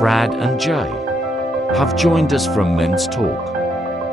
Brad, and Jay have joined us from Men's Talk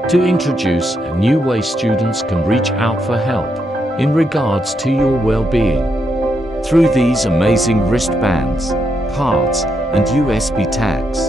to introduce a new way students can reach out for help in regards to your well-being through these amazing wristbands, cards, and USB tags.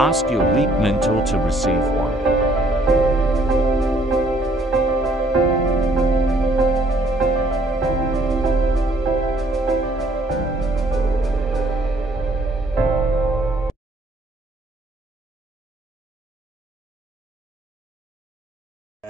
Ask your Leap mentor to receive one.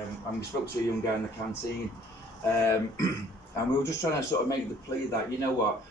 Um, and we spoke to a young guy in the canteen, um, and we were just trying to sort of make the plea that you know what,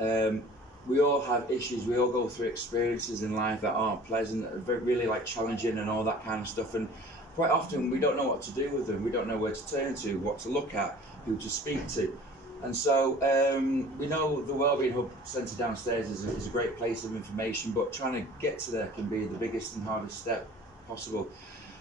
um, we all have issues, we all go through experiences in life that aren't pleasant, really like challenging and all that kind of stuff, and quite often we don't know what to do with them, we don't know where to turn to, what to look at, who to speak to. And so um, we know the Wellbeing Hub Centre downstairs is a, is a great place of information, but trying to get to there can be the biggest and hardest step possible.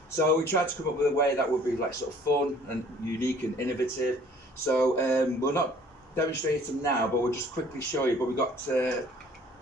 So we tried to come up with a way that would be like sort of fun and unique and innovative. So um, we'll not demonstrate them now, but we'll just quickly show you. But we've got uh,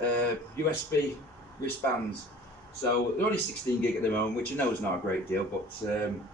uh, USB wristbands. So they're only 16 gig at the moment, which I know is not a great deal, but um,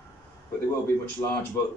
but they will be much larger. But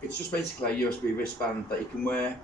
it's just basically a USB wristband that you can wear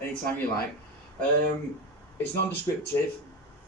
anytime you like. Um, it's non-descriptive,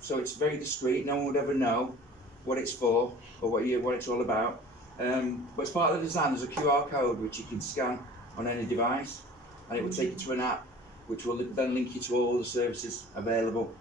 so it's very discreet. No one would ever know what it's for or what you what it's all about. Um, but as part of the design, there's a QR code which you can scan on any device, and it will take you to an app, which will then link you to all the services available.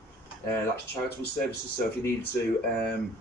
Uh, that's charitable services. So if you needed to, um,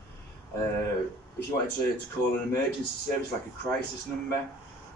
uh, if you wanted to, to call an emergency service like a crisis number,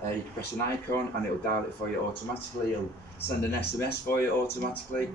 uh, you can press an icon and it'll dial it for you automatically. It'll send an SMS for you automatically.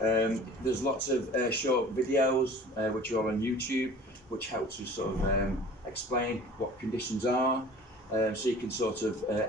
Um, there's lots of uh, short videos uh, which are on YouTube, which helps you sort of um, explain what conditions are, um, so you can sort of uh,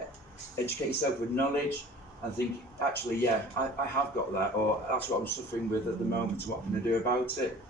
educate yourself with knowledge and think, actually, yeah, I, I have got that, or that's what I'm suffering with at the moment, and what can I do about it?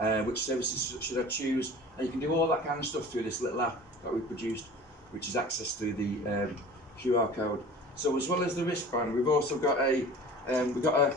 Uh, which services should I choose? And you can do all that kind of stuff through this little app that we produced, which is accessed through the um, QR code. So as well as the wristband, we've also got a um, we've got a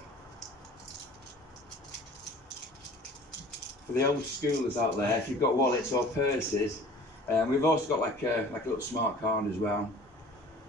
for the old schoolers out there. If you've got wallets or purses, um, we've also got like a like a little smart card as well,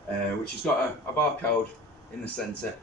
uh, which has got a, a barcode in the centre.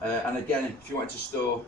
Uh, and again, if you want to store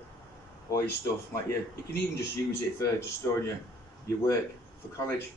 all your stuff, like you, you can even just use it for just storing your your work for college.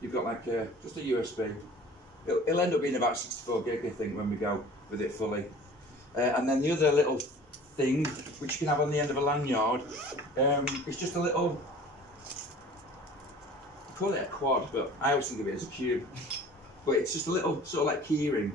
You've got like a, just a USB. It'll, it'll end up being about 64 gig, I think, when we go with it fully. Uh, and then the other little thing, which you can have on the end of a lanyard, um, is just a little. Call it a quad, but I always think of it as a cube. But it's just a little sort of like keyring.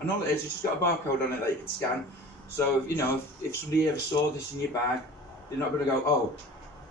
And all it is, it's just got a barcode on it that you can scan. So you know, if, if somebody ever saw this in your bag, they're not going to go, oh,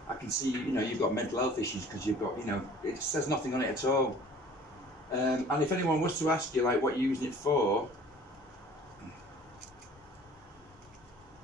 I can see, you know, you've got mental health issues because you've got, you know, it says nothing on it at all. Um, and if anyone was to ask you, like, what you're using it for,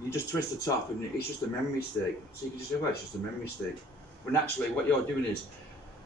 you just twist the top and it's just a memory stick. So you can just say, well, it's just a memory stick. When actually, what you're doing is,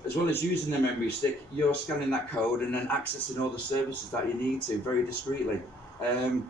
as well as using the memory stick, you're scanning that code and then accessing all the services that you need to very discreetly. Um,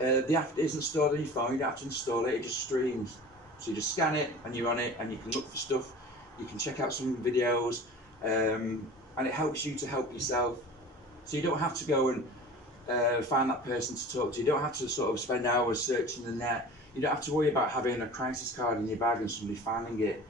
uh, the app isn't stored on your phone, you don't have to install it, it just streams. So you just scan it and you're on it and you can look for stuff, you can check out some videos, um, and it helps you to help yourself. So you don't have to go and uh, find that person to talk to. You don't have to sort of spend hours searching the net. You don't have to worry about having a crisis card in your bag and somebody finding it.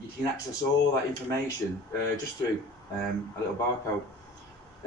You can access all that information uh, just through um, a little barcode.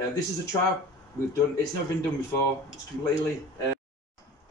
Uh, this is a trial we've done. It's never been done before. It's completely. Uh,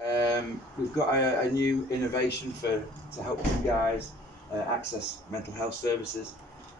um, we've got a, a, new innovation for to help you guys uh, access mental health services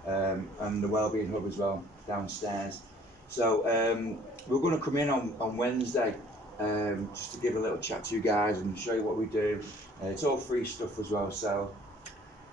um, and the wellbeing hub as well downstairs. So um, we're going to come in on, on Wednesday um, just to give a little chat to you guys and show you what we do. Uh, it's all free stuff as well, so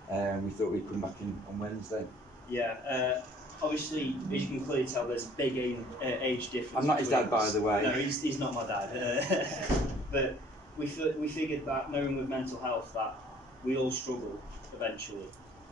um, we thought we'd come back in on Wednesday. Yeah, uh, obviously, as you can clearly tell, there's a big age, uh, age difference. I'm not his dad, between by the way. No, he's, he's not my dad. Uh, but we, fi- we figured that knowing with mental health that we all struggle eventually.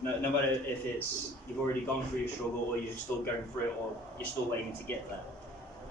No, no matter if it's you've already gone through your struggle or you're still going through it or you're still waiting to get there.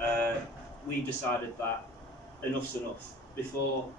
Uh, we decided that enough's enough. Before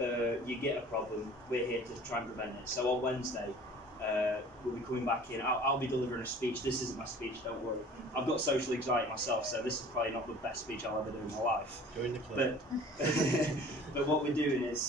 uh, you get a problem, we're here to try and prevent it. So on Wednesday, Uh, we'll be coming back in. I'll, I'll be delivering a speech. This isn't my speech, don't worry. I've got social anxiety myself, so this is probably not the best speech I'll ever do in my life. Join the club. But but what we're doing is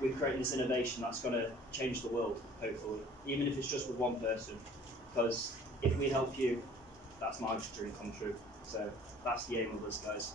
we're creating this innovation that's going to change the world, hopefully, even if it's just with one person. Because if we help you, that's my dream come true. So that's the aim of us, guys.